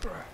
Bruh.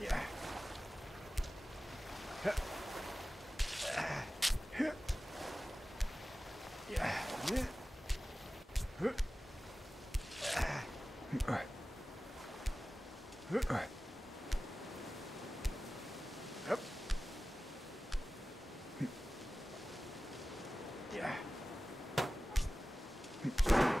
Yeah.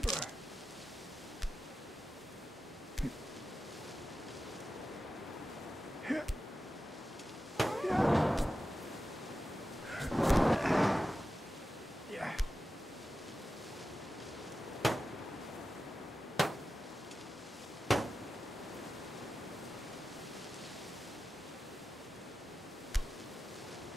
Bruh.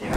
Yeah.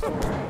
Come on.